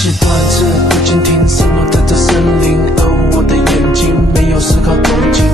些段子不禁听，什么叫做森林？而我的眼睛没有丝毫动静。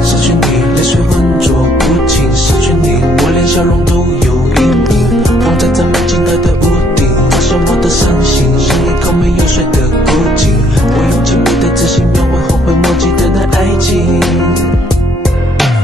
失去你，泪水浑浊不清；失去你，我连笑容都有阴影。放在咱们紧挨的屋顶，好像我的伤心，像一口没有水的孤井。我用紧密的自信描绘后悔莫及的那爱情。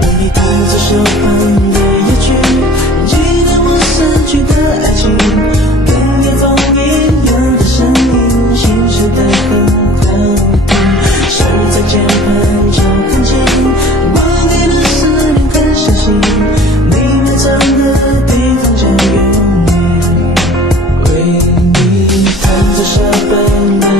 为你弹着手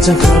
to go.